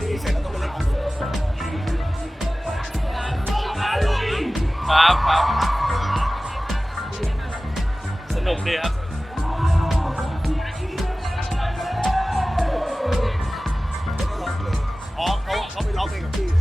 ดีเสร็จแล้วต้องเล่นครับครับ สนุกดีครับ อ๋อเขาเขาไปร้องเองกับพี่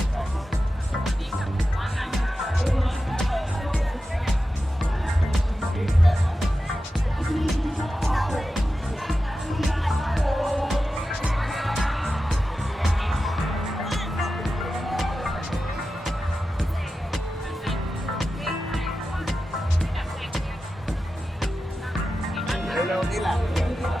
ร็วๆนี้แหละเร็วๆนี้แหละ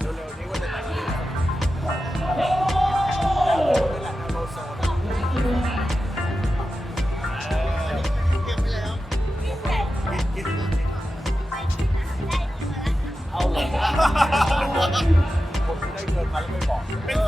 เร็วๆนี้ว่าจะแต่งเพลงนี่แหละโลโซนเก็บไปแล้วคิดคิดเอาเหรอคนที่ได้เงินมาแล้วไม่บอก เป็นเป็น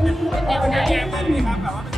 เป็นเป็นเกมได้ไหมครับแบบว่าเป็น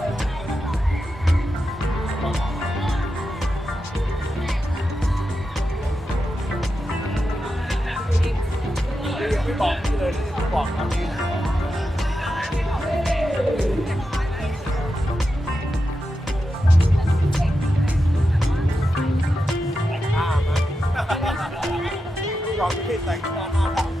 ก่อนที่แต่งหน้าหน้าดำ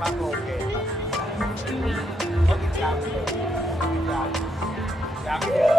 มากโอเคครับากินยาไม่เยอะกินยายาไม่เยอะ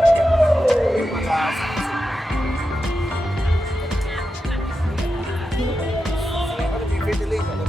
กินมาลาสามสิบเขาจะมีฟิชเชอร์ลิงกับเลย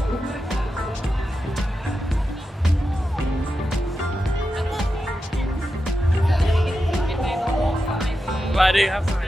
สวัสดีครับ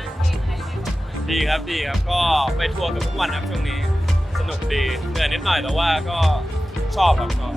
ดีครับดีครับก็ไปทัวร์กับทุกวันครับช่วงนี้ สนุกดีเหนื่อยนิดหน่อยแต่ว่าก็ชอบครับชอบ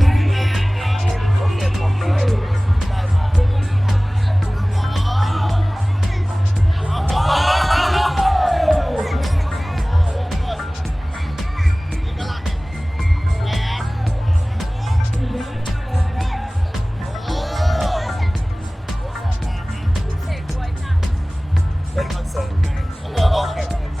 เล่นคอนเสิร์ตไงแล้วก็เก็บเงินไป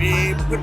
มี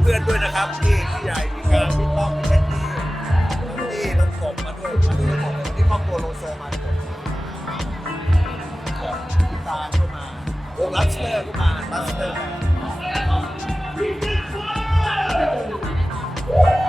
เพื่อนๆด้วยนะครับที่พี่ใหญ่พี่การพี่ต้อมพี่เท็ดดี้ที่น้องกบมาด้วยมาด้วยหมดเลยวันนี้ครอบครัวโลโซมาด้วยพี่ตาก็มาวงลัสเตอร์ก็มาลัสเตอร์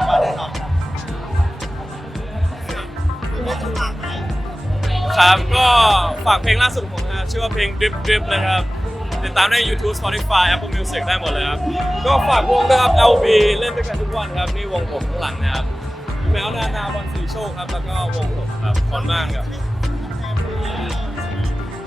มาได้หรอ ครับก็ฝากเพลงล่าสุดของผมนะชื่อว่าเพลง Drip Drip นะครับ ติดตามได้ YouTube Spotify Apple Music ได้หมดเลยครับ ก็ฝากวงด้วยครับ LB เล่นด้วยกันทุกวันครับ นี่วงผมข้างหลังนะครับแมวนานาบอลสีโชคครับ แล้วก็วงผมครับคอนมากครับ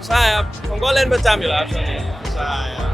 ใช่ครับ ผมก็เล่นประจำอยู่แล้วครับช่วงนี้ใช่ครับ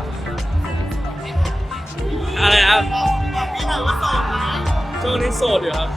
อะไรนะครับพี่หน่อยว่าสอบไหมช่วงนี้โสดอยู่ครับ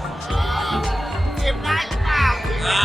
เก็บได้หรือเปล่า อ่า